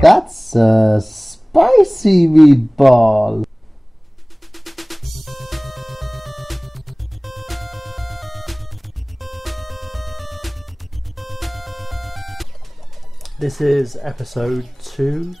That's a spicy meatball. This is episode two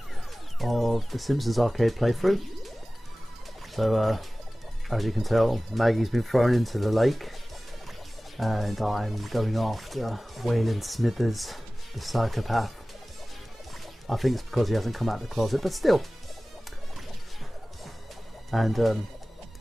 of the Simpsons arcade playthrough. So, uh, as you can tell, Maggie's been thrown into the lake, and I'm going after Waylon Smithers, the psychopath. I think it's because he hasn't come out of the closet, but still. And um,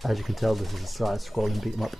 as you can tell, this is a side scrolling beat 'em up.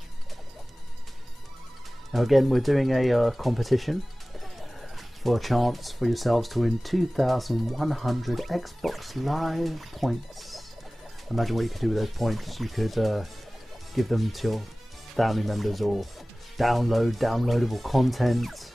Now, again, we're doing a uh, competition for a chance for yourselves to win 2,100 Xbox Live points. Imagine what you could do with those points. You could uh, give them to your family members or download downloadable content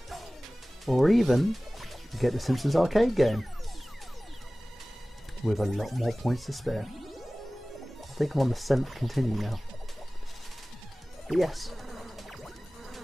or even get the Simpsons arcade game with a lot more points to spare. I think I'm on the seventh continue now. But yes.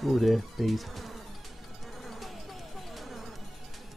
Oh dear, bees.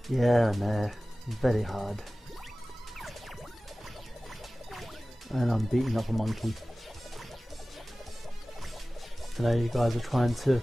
Yeah, no, very hard. And I'm beating up a monkey. I know you guys are trying to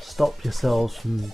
stop yourselves from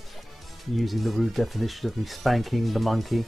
using the rude definition of me spanking the monkey.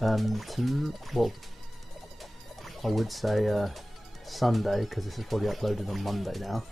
Um, to, well, I would say uh, Sunday because this is probably uploaded on Monday now.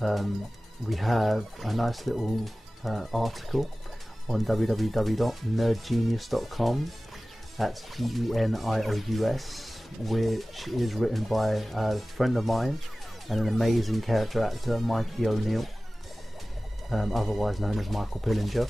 Um, we have a nice little uh, article on www.nerdgenious.com. That's G E N I O U S, which is written by a friend of mine and an amazing character actor, Mikey O'Neill, um, otherwise known as Michael Pillinger.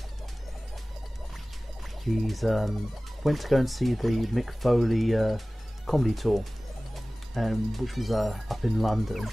He's um, went to go and see the Mick Foley uh, comedy tour, um, which was uh, up in London.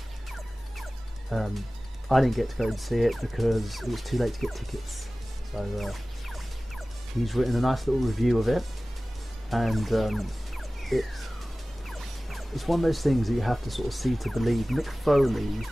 Um, I didn't get to go and see it because it was too late to get tickets. So uh, he's written a nice little review of it, and um, it's it's one of those things that you have to sort of see to believe. Mick Foley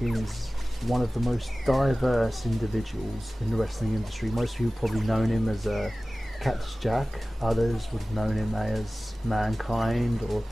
is one of the most diverse individuals in the wrestling industry. Most of you probably known him as a Cactus Jack. Others would have known him as Mankind, or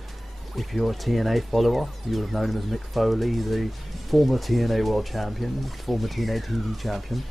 if you're a TNA follower, you would have known him as Mick Foley, the former TNA World Champion, former TNA TV Champion.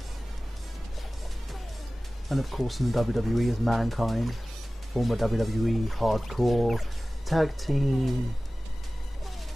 And of course in the WWE as Mankind, former WWE Hardcore Tag Team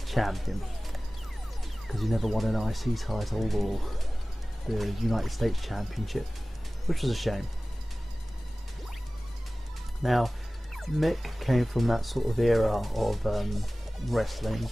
Champion. Because he never won an IC title or the United States Championship, which was a shame. Now, Mick came from that sort of era of um, wrestling,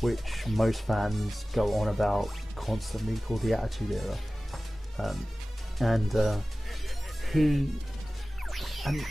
which most fans go on about constantly, called the Attitude Era. Um, and uh, he, and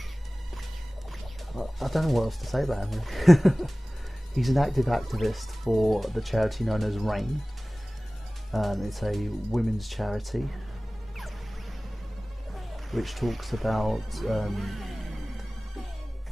I don't know what else to say about him. He's an active activist for the charity known as RAINN. Um, it's a women's charity which talks about um,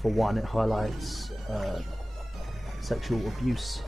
for one, it highlights uh, sexual abuse,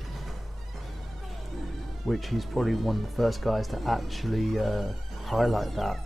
which he's probably one of the first guys to actually uh, highlight that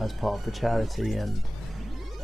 as part of the charity. And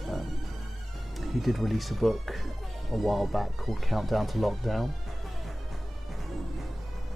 um, he did release a book a while back called Countdown to Lockdown.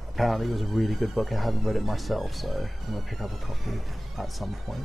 Apparently, it was a really good book. I haven't read it myself, so I'm going to pick up a copy at some point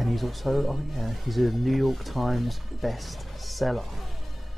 and he's also oh yeah he's a New York Times bestseller.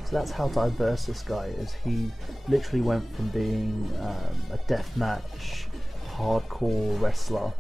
So that's how diverse this guy is. He literally went from being um, a deathmatch hardcore wrestler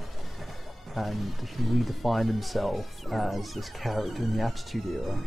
and he redefined himself as this character in the Attitude Era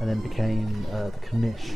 and then became uh, the Commish.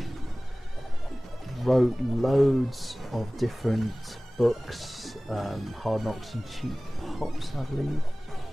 Wrote loads of different books, um, Hard Knocks and Cheap Pops, I believe,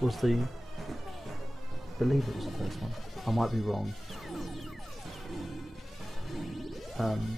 was the believe it was the first one. I might be wrong. Um,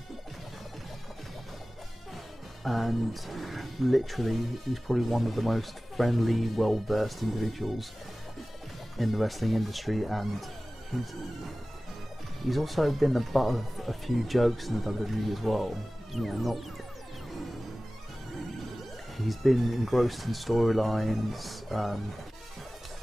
and literally, he's probably one of the most friendly, well-versed individuals in the wrestling industry, and he's he's also been the butt of a few jokes in the WWE as well. You know, not he's been engrossed in storylines. Um,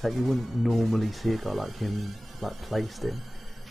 that you wouldn't normally see a guy like him like placed in.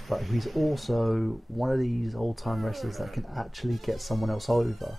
But he's also one of these old time wrestlers that can actually get someone else over,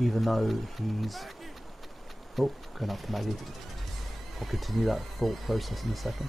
even though he's oh going after Maggie. I'll continue that thought process in a second.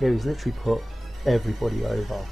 Yeah, he's literally put everybody over.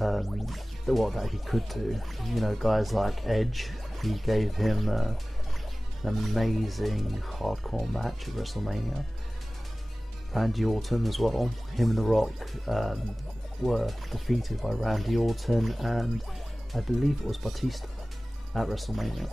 Um, that what that he could do. You know, guys like Edge, he gave him an amazing hardcore match at WrestleMania. Randy Orton as well. Him and The Rock um, were defeated by Randy Orton and I believe it was Batista at WrestleMania.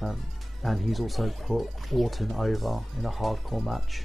Um, and he's also put Orton over in a hardcore match,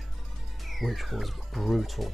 which was brutal.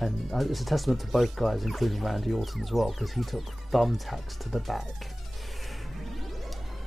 And uh, it's a testament to both guys, including Randy Orton as well, because he took thumbtacks to the back.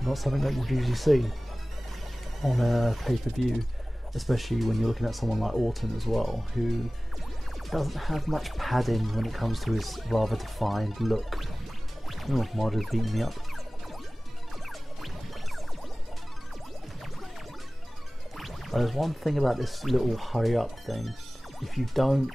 Not something that you'd usually see on a pay per view, especially when you're looking at someone like Orton as well, who doesn't have much padding when it comes to his rather defined look. Oh, Mario's beating me up. There's one thing about this little hurry up thing. If you don't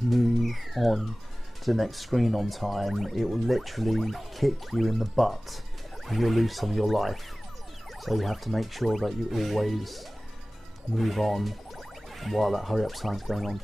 move on to the next screen on time, it will literally kick you in the butt and you'll lose some of your life. So you have to make sure that you always move on while that hurry up sign's going on.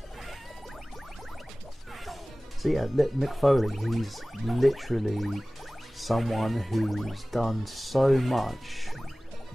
So yeah, Mick Foley, he's literally someone who's done so much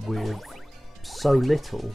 with so little,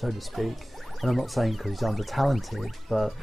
so to speak. And I'm not saying because he's under talented, but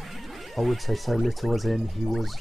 I would say so little as in he was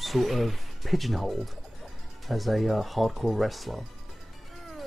sort of pigeonholed as a uh, hardcore wrestler.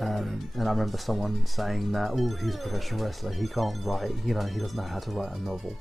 Um, and I remember someone saying that, oh, he's a professional wrestler, he can't write, you know, he doesn't know how to write a novel.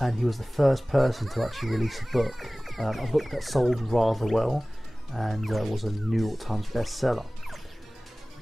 And he was the first person to actually release a book, um, a book that sold rather well and uh, was a New York Times bestseller.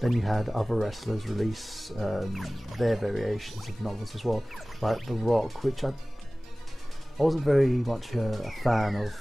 Then you had other wrestlers release um, their variations of novels as well, like The Rock, which I, I wasn't very much a, a fan of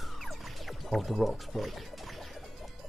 of The Rock's book.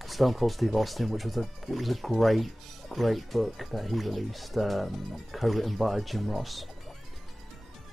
Stone Cold Steve Austin, which was a it was a great great book that he released, um, co-written by Jim Ross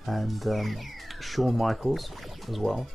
and um, Shawn Michaels as well,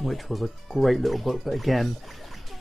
which was a great little book. But again,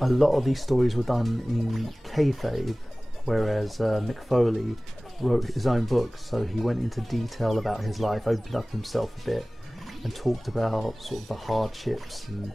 a lot of these stories were done in kayfabe, whereas uh, Mick Foley wrote his own book, so he went into detail about his life, opened up himself a bit, and talked about sort of the hardships and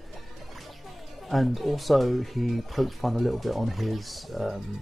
and also he poked fun a little bit on his um,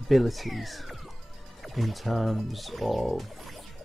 abilities in terms of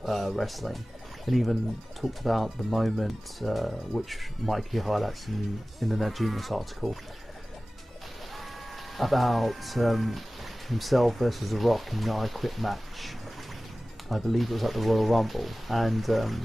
uh, wrestling, and even talked about the moment uh, which Mikey highlights in, in the Nerdgenious article about um, himself versus The Rock in the I Quit match. I believe it was at the Royal Rumble, and um,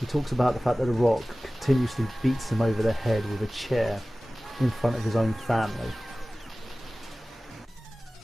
he talks about the fact that The Rock continuously beats him over the head with a chair in front of his own family.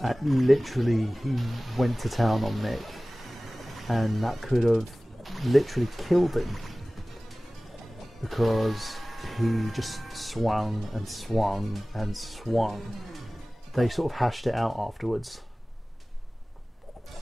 And literally, he went to town on Mick, and that could have literally killed him because he just swung and swung and swung. They sort of hashed it out afterwards,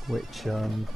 which um,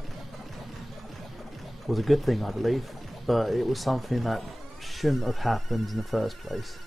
was a good thing, I believe but it was something that shouldn't have happened in the first place.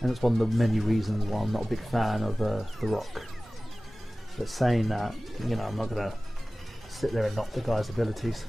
And it's one of the many reasons why I'm not a big fan of uh, The Rock. But saying that, you know, I'm not going to sit there and knock the guy's abilities.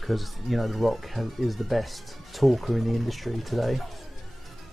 Because, you know, The Rock has, is the best talker in the industry today.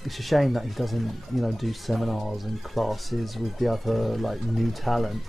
It's a shame that he doesn't, you know, do seminars and classes with the other, like, new talent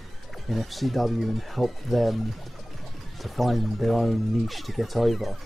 in FCW and help them to find their own niche to get over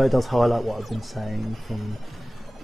but it does highlight what I've been saying from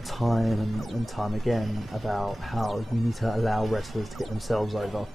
time and, and time again about how you need to allow wrestlers to get themselves over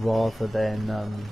rather than, um,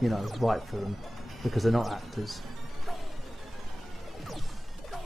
you know, write for them because they're not actors.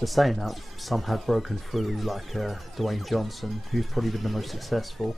Just saying that, some have broken through, like uh, Dwayne Johnson, who's probably been the most successful,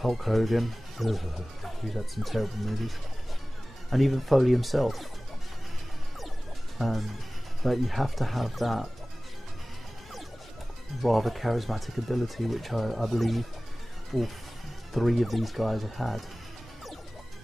Hulk Hogan. He's had some terrible movies. And even Foley himself. Um, but you have to have that rather charismatic ability, which I, I believe all three of these guys have had.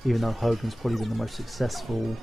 Even though Hogan's probably been the most successful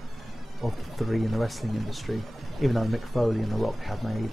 of the three in the wrestling industry, even though Mick Foley and The Rock have made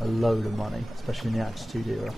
a load of money, especially in the Attitude Era.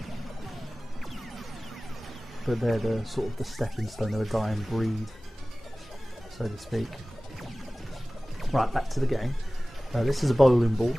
But they're the sort of the stepping stone, they're a dying breed, so to speak. Right, back to the game. Uh, this is a bowling ball,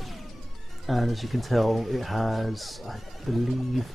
and as you can tell, it has, I believe,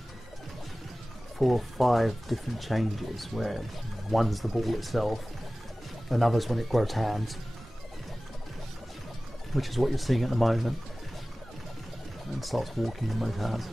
four or five different changes. Where one's the ball itself, another's when it grows hands, which is what you're seeing at the moment, and starts walking in both hands.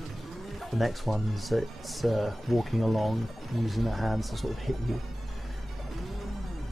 The next one's it's uh, walking along using the hands to sort of hit you,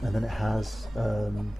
and then it has um,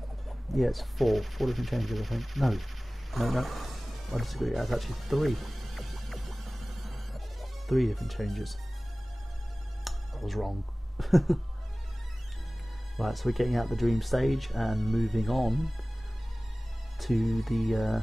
yeah, it's four, four different changes I think. No, no, no. I disagree. It's actually three. Three different changes. I was wrong. right, so we're getting out the dream stage and moving on to the uh,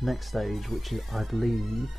next stage, which is, I believe.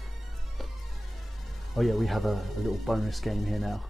Oh yeah, we have a, a little bonus game here now.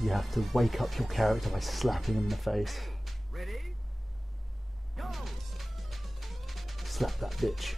You have to wake up your character by slapping him in the face. Ready? Go! Slap that bitch.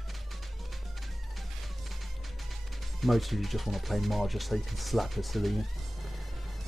Most of you just want to play Marge so you can slap her silly.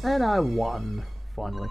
And I won, finally.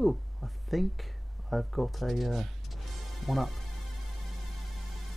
Ooh, I think I've got a uh, one up.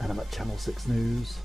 And I'm at Channel 6 News.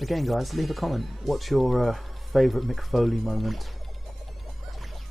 Again, guys, leave a comment. What's your uh, favourite Mick Foley moment?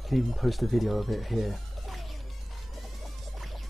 You can even post a video of it here.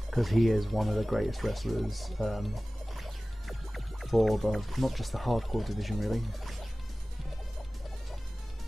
Because he is one of the greatest wrestlers um, for the not just the hardcore division, really,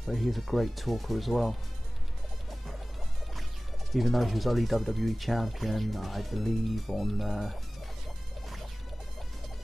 but he's a great talker as well. Even though he was only WWE champion, I believe on. Uh,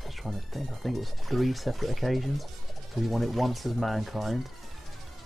just trying to think. I think it was three separate occasions. So he won it once as Mankind,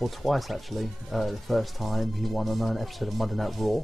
or twice actually. Uh, the first time he won on an episode of Monday Night Raw,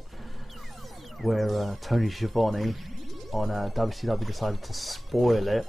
where uh, Tony Schiavone on uh, WCW decided to spoil it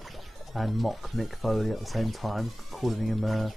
and mock Mick Foley at the same time, calling him a,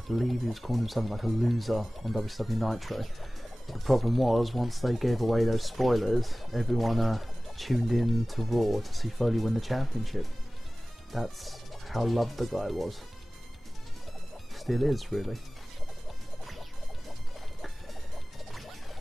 I believe he was calling him something like a loser on WCW Nitro. The problem was, once they gave away those spoilers, everyone uh, tuned in to Raw to see Foley win the championship. That's how loved the guy was. Still is, really.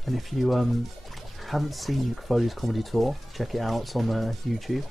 And if you um, haven't seen Foley's comedy tour, check it out. It's on uh, YouTube.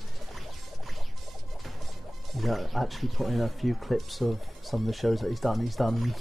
Uh, actually put in a few clips of some of the shows that he's done. He's done,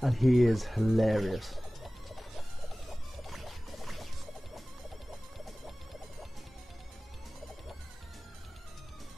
and he is hilarious.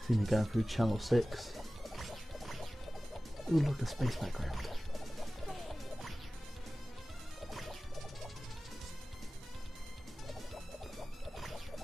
See me going through channel 6. Ooh, look, a space background.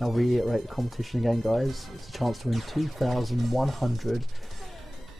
I'll reiterate the competition again, guys. It's a chance to win 2,100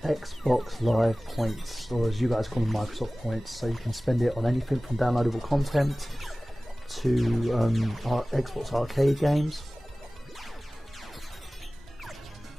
Xbox Live points, or as you guys call them, Microsoft points. So you can spend it on anything from downloadable content to um, our Xbox arcade games,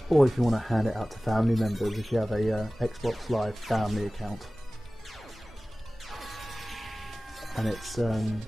or if you want to hand it out to family members, if you have a uh, Xbox Live family account, and it's um,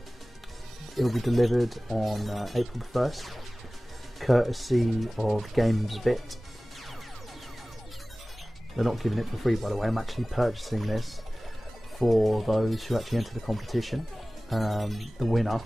it'll be delivered on uh, April the first courtesy of GamesBit. They're not giving it for free, by the way. I'm actually purchasing this for those who actually enter the competition. Um, the winner.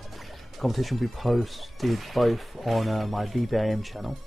The competition will be posted both on uh, my BBAYM channel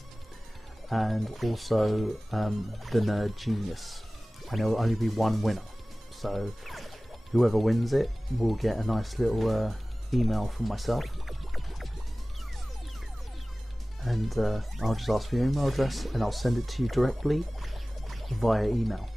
and also um, the Nerdgenious. And there will only be one winner. So whoever wins it will get a nice little uh, email from myself and uh, I'll just ask for your email address and I'll send it to you directly via email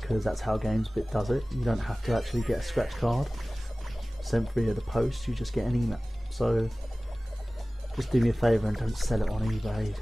because that's how GamesBit does it. You don't have to actually get a scratch card sent via the post, you just get an email. So just do me a favour and don't sell it on eBay,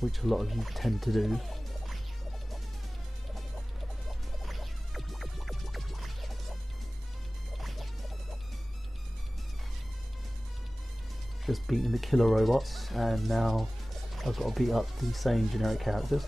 which a lot of you tend to do. Just beating the killer robots, and now I've got to beat up the same generic characters.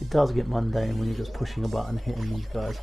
It does get mundane when you're just pushing a button, hitting these guys.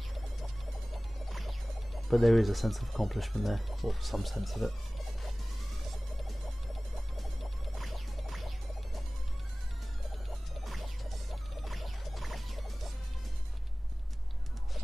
But there is a sense of accomplishment there, or some sense of it.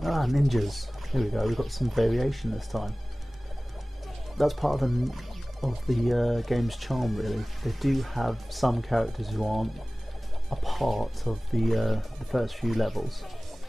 Ah, ninjas. Here we go. We've got some variation this time. That's part of the of the uh, game's charm, really. They do have some characters who aren't a part of the uh, the first few levels,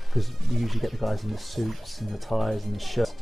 because you usually get the guys in the suits and the ties and the shirts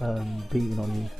um, beating on you.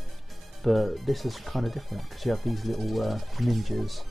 But this is kind of different because you have these little uh, ninjas.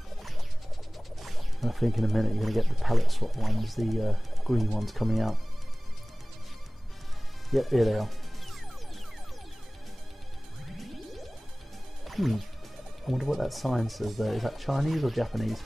And I think in a minute you're going to get the palette swap ones, the uh, green ones coming out. Yep, here they are. Hmm. I wonder what that sign says there. Is that Chinese or Japanese?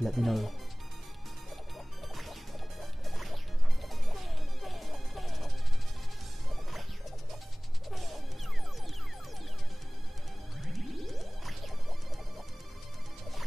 Let me know.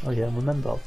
Oh yeah, remember,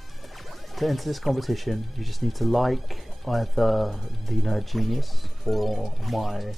to enter this competition, you just need to like either the Nerdgenious or my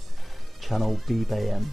channel BBAM,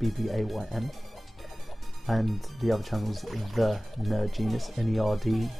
BBAYM, and the other channel is the Nerdgenious, N-E-R-D-G-E-N-I-O-U-S.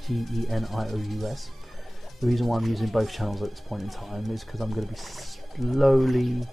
The reason why I'm using both channels at this point in time is because I'm going to be slowly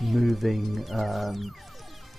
moving um,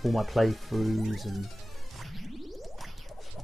all my playthroughs and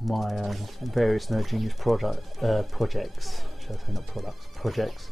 my uh, various Nerdgenious product, uh, projects, should I say not products, projects,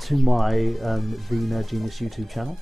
to my um, the Nerdgenious YouTube channel.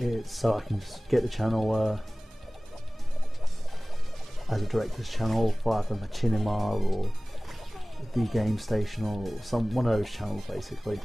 It's so I can get the channel uh, as a director's channel for either Machinima or the Game Station or some one of those channels basically.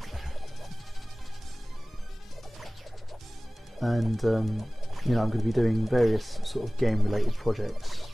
And um, you know I'm going to be doing various sort of game related projects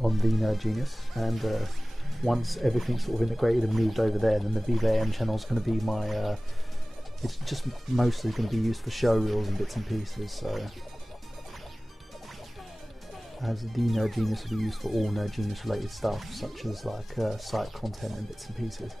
on the Nerdgenious, and uh, once everything's sort of integrated and moved over there, then the BBAM channel is going to be my. Uh, it's just mostly going to be used for show reels and bits and pieces. So, as the Nerdgenious will be used for all Nerdgenious related stuff, such as like uh, site content and bits and pieces.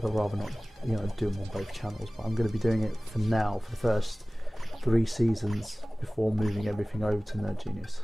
But I'd rather not, you know, do them on both channels. But I'm going to be doing it for now for the first three seasons before moving everything over to Nerdgenious.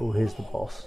Oh, here's the boss.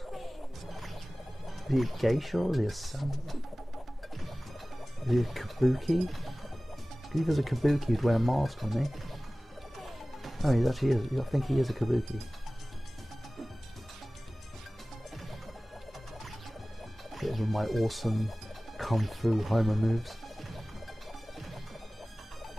Is he a geisha or is he a samurai? Is he a kabuki? I believe there's a kabuki who'd wear a mask on me. Oh, he actually is. I think he is a kabuki. Bit my awesome kung fu Homer moves.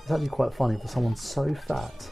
It's actually quite funny for someone so fat.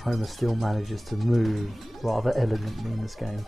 Homer still manages to move rather elegantly in this game.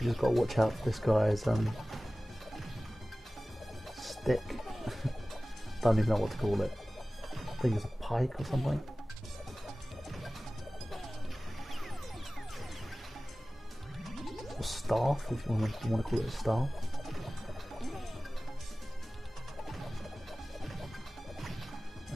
You just got to watch out for this guy's um, stick. Don't even know what to call it. I think it's a pike or something. Or staff, if you want to, want to call it a staff.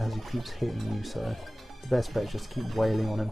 As he keeps hitting you, so the best bet is just keep wailing on him.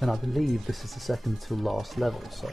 And I believe this is the second to last level, so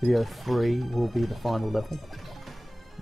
video 3 will be the final level,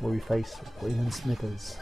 where we face William Smithers.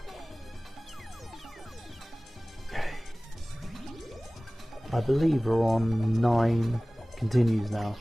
I believe we're on 9 continues now.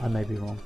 I may be wrong.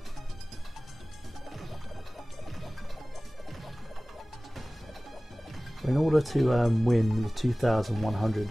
In order to um, win the 2100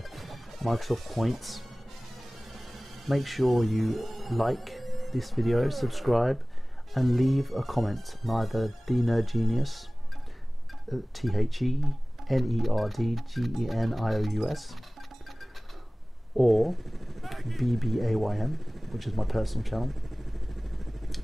Microsoft points, make sure you like this video, subscribe, and leave a comment either The Nerdgenious, uh, T H E N E R D G E N I O U S, or B B A Y M, which is my personal channel.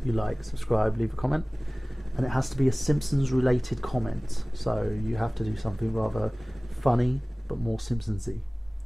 You like, subscribe, leave a comment and it has to be a Simpsons related comment. So you have to do something rather funny but more Simpsonsy,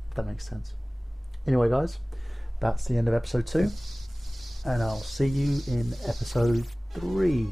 if that makes sense. Anyway, guys, that's the end of episode two, and I'll see you in episode three.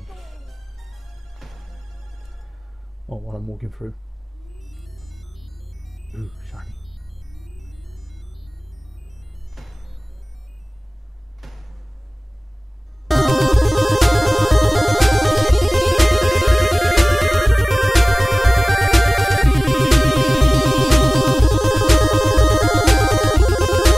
Oh, while I'm walking through. Ooh, shiny.